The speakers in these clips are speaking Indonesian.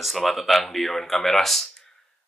selamat datang di Rowan Kameras.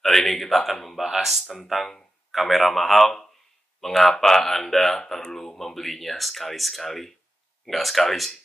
Hari ini kita akan membahas tentang kamera mahal, mengapa Anda perlu membelinya sekali-sekali. Nggak sekali sih,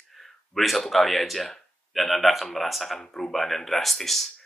beli satu kali aja, dan Anda akan merasakan perubahan yang drastis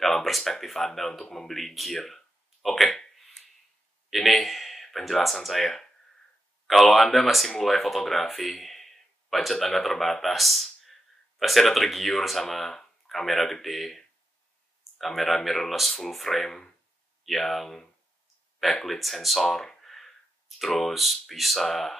dalam perspektif Anda untuk membeli gear. Oke, ini penjelasan saya. Kalau Anda masih mulai fotografi, budget Anda terbatas, pasti Anda tergiur sama kamera gede, kamera mirrorless full frame yang backlit sensor, terus bisa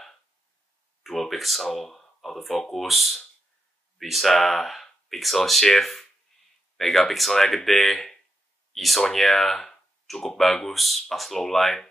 dual pixel autofocus, bisa pixel shift, megapixelnya gede, ISO-nya cukup bagus pas low light,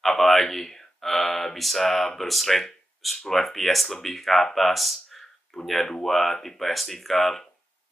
apalagi uh, bisa burst rate 10 fps lebih ke atas, punya dua tipe SD card,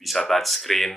bisa touchscreen,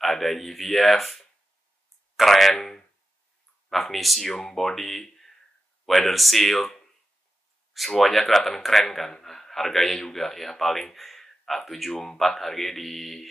ada EVF, keren, magnesium body, weather seal, semuanya kelihatan keren kan. Nah, harganya juga ya paling uh, 74 harganya di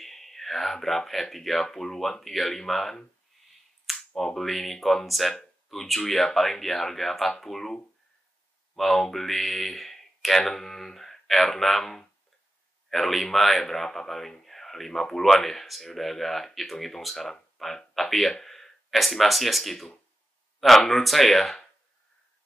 ya berapa ya 30-an, 35-an. Mau beli Nikon Z7 ya paling di harga 40. Mau beli Canon R6 R5 ya berapa paling 50-an ya, saya udah agak hitung-hitung sekarang. Tapi ya, estimasinya segitu. Nah, menurut saya,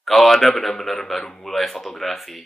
kalau Anda benar-benar baru mulai fotografi,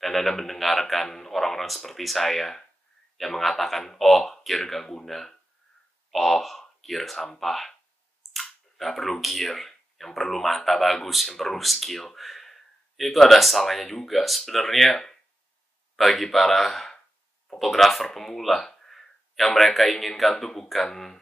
dan Anda mendengarkan orang-orang seperti saya, yang mengatakan, oh, gear gak guna, oh, gear sampah, gak perlu gear, yang perlu mata bagus, yang perlu skill, itu ada salahnya juga. Sebenarnya, bagi para fotografer pemula, yang mereka inginkan tuh bukan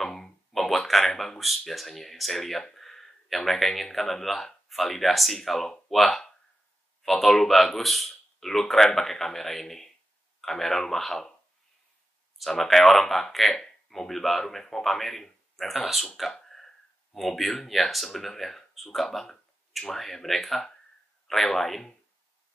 mem membuat karya bagus biasanya yang saya lihat. Yang mereka inginkan adalah validasi kalau wah foto lu bagus, lu keren pakai kamera ini. Kamera lu mahal. Sama kayak orang pakai mobil baru mereka mau pamerin. Mereka nggak suka mobilnya sebenarnya suka banget. Cuma ya mereka relain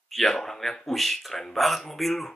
biar orang lihat, wih keren banget mobil lu.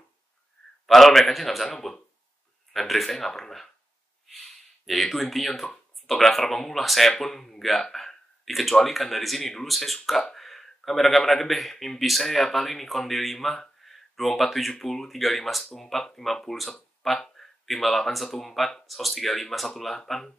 Padahal mereka aja nggak bisa ngebut ngedrive-nya nggak pernah. Ya itu intinya untuk fotografer pemula. Saya pun nggak dikecualikan dari sini. Dulu saya suka kamera-kamera gede. Mimpi saya ya paling Nikon D5 2470 3514 5014 5814 135 18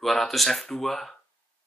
200 f2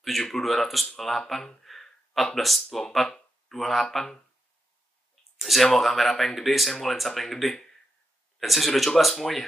70228 1424 28 saya mau kamera paling gede saya mau lensa paling gede. Dan saya sudah coba semuanya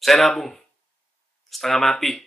saya nabung. Setengah mati.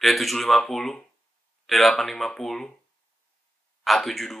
D750, D850, A72,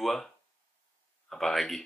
apa lagi?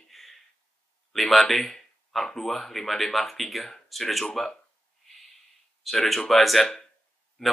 5D, Mark 2, 5D Mark 3, saya udah coba. Saya udah coba Z6,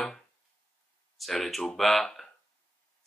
saya udah coba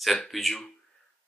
Z7,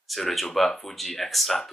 saya udah coba Fuji X100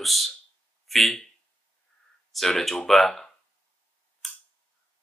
V, saya udah coba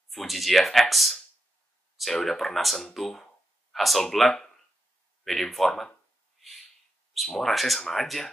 Fuji GFX, saya udah pernah sentuh Hasselblad medium format. Semua rasanya sama aja.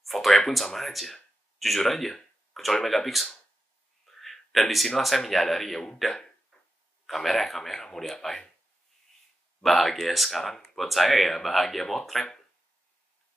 Fotonya pun sama aja. Jujur aja, kecuali megapiksel. Dan di sinilah saya menyadari ya udah, kamera ya kamera mau diapain. Bahagia sekarang buat saya ya bahagia motret.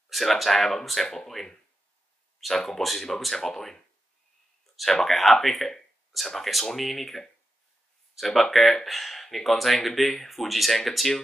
Silat cahaya bagus saya fotoin. Silat komposisi bagus saya fotoin. Saya pakai HP kayak, saya pakai Sony ini kayak, saya pakai Nikon saya yang gede, Fuji saya yang kecil.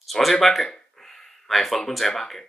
Semua saya pakai. iPhone pun saya pakai.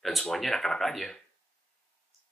Dan semuanya enak-enak aja.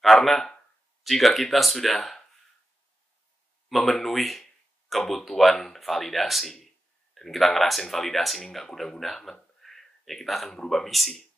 Karena jika kita sudah memenuhi kebutuhan validasi, dan kita ngerasin validasi ini nggak guna-guna amat, ya kita akan berubah misi.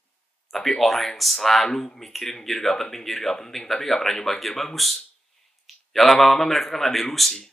Tapi orang yang selalu mikirin gear gak penting, gear gak penting, tapi gak pernah nyoba gear bagus. Ya lama-lama mereka kan ada ilusi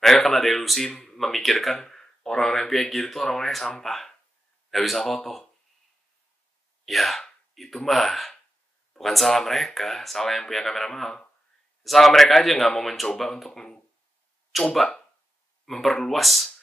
mereka kan ada ilusi memikirkan orang-orang yang punya gear itu orang-orang yang sampah. Gak bisa foto. Ya, itu mah bukan salah mereka, salah yang punya kamera mahal. Salah mereka aja nggak mau mencoba untuk mencoba memperluas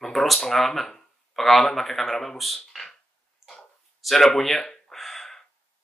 memperluas pengalaman pengalaman pakai kamera bagus saya udah punya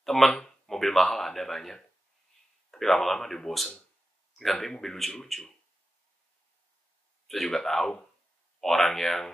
teman mobil mahal ada banyak tapi lama-lama dia bosen ganti mobil lucu-lucu. Saya juga tahu orang yang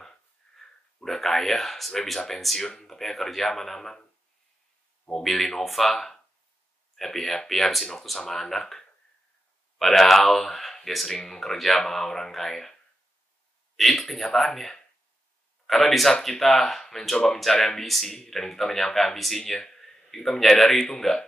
udah kaya sebenarnya bisa pensiun tapi ya kerja aman-aman. Mobil Innova happy-happy habisin waktu sama anak. Padahal dia sering kerja sama orang kaya. Ya, itu kenyataannya. Karena di saat kita mencoba mencari ambisi dan kita menyampai ambisinya kita menyadari itu nggak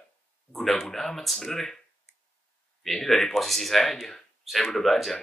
guna-guna amat sebenarnya ya ini dari posisi saya aja. Saya udah belajar.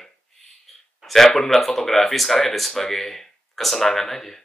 Saya pun melihat fotografi sekarang ada sebagai kesenangan aja.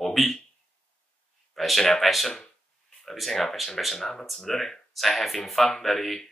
Hobi. Passion ya passion. Tapi saya nggak passion passion amat sebenarnya. Saya having fun dari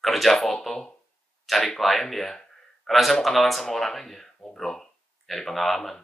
kerja foto cari klien ya. Karena saya mau kenalan sama orang aja ngobrol nyari pengalaman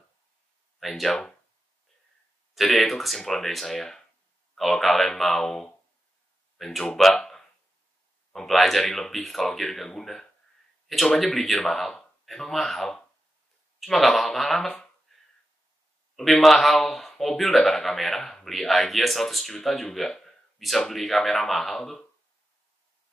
main jauh. Jadi itu kesimpulan dari saya. Kalau kalian mau mencoba mempelajari lebih kalau gear gak guna ya coba aja beli gear mahal. Emang mahal. Cuma gak mahal-mahal amat. Lebih mahal mobil daripada kamera. Beli Agia 100 juta juga bisa beli kamera mahal tuh.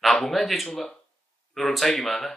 Nabung aja coba. Menurut saya gimana?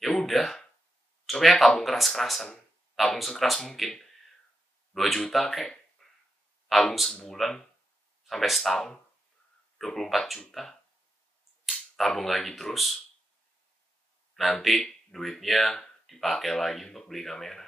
Ya udah. Coba ya tabung keras-kerasan. Tabung sekeras mungkin. 2 juta kayak tabung sebulan sampai setahun. 24 juta tabung lagi terus nanti duitnya dipakai lagi untuk beli kamera.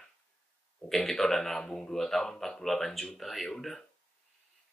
Mungkin kita udah nabung 2 tahun 48 juta ya udah.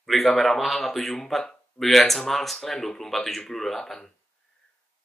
Beli kamera mahal 74 beli lensa mahal sekalian 24 78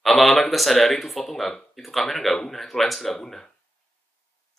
lama-lama kita sadari itu foto nggak itu kamera nggak guna itu lensa nggak guna.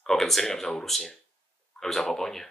Kalau kita sini nggak bisa urusnya nggak bisa fotonya.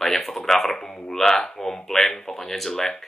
Banyak fotografer pemula ngomplain fotonya jelek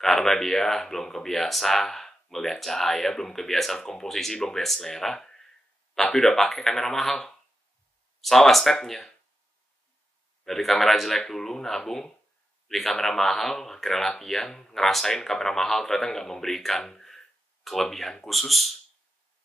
karena dia belum kebiasa melihat cahaya belum kebiasa komposisi belum kebiasa selera tapi udah pakai kamera mahal. Salah stepnya. Dari kamera jelek dulu nabung beli kamera mahal akhirnya latihan ngerasain kamera mahal ternyata nggak memberikan kelebihan khusus.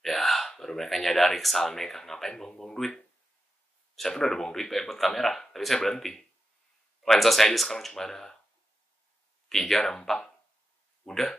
Ya baru mereka nyadari kesalahan mereka ngapain buang-buang duit? Saya pun udah buang duit buat kamera tapi saya berhenti. Lensa saya aja sekarang cuma ada tiga dan empat. Udah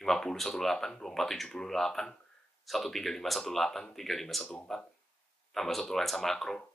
50 18 24 78 13 518 3514 tambah satu lensa makro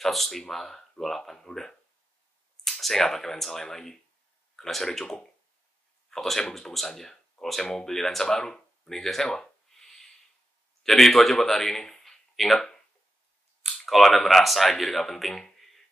105 28 udah. Saya nggak pakai lensa lain lagi karena saya udah cukup. Foto saya bagus-bagus aja. Kalau saya mau beli lensa baru mending saya sewa. Jadi itu aja buat hari ini. Ingat kalau anda merasa gear gak penting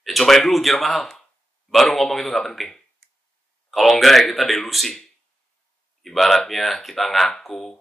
ya cobain dulu gear mahal. Baru ngomong itu gak penting. Kalau enggak ya kita delusi ibaratnya kita ngaku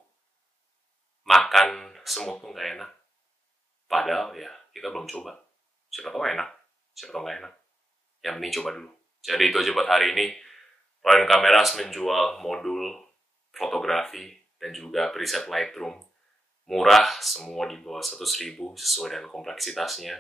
makan semut tuh nggak enak Padahal ya kita belum coba. Siapa tahu enak, siapa tahu nggak enak. Yang penting coba dulu. Jadi itu aja buat hari ini. Ryan Cameras menjual modul fotografi dan juga preset Lightroom. Murah, semua di bawah 100 ribu sesuai dengan kompleksitasnya.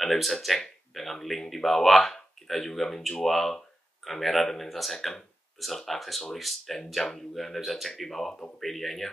Anda bisa cek dengan link di bawah. Kita juga menjual kamera dan lensa second beserta aksesoris dan jam juga. Anda bisa cek di bawah Tokopedia-nya.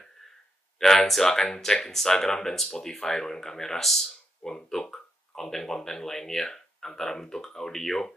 Dan silakan cek Instagram dan Spotify Rowan Kameras untuk konten-konten lainnya antara bentuk audio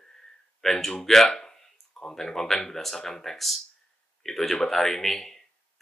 dan juga konten-konten berdasarkan teks. Itu aja buat hari ini.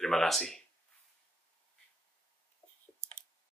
Terima kasih.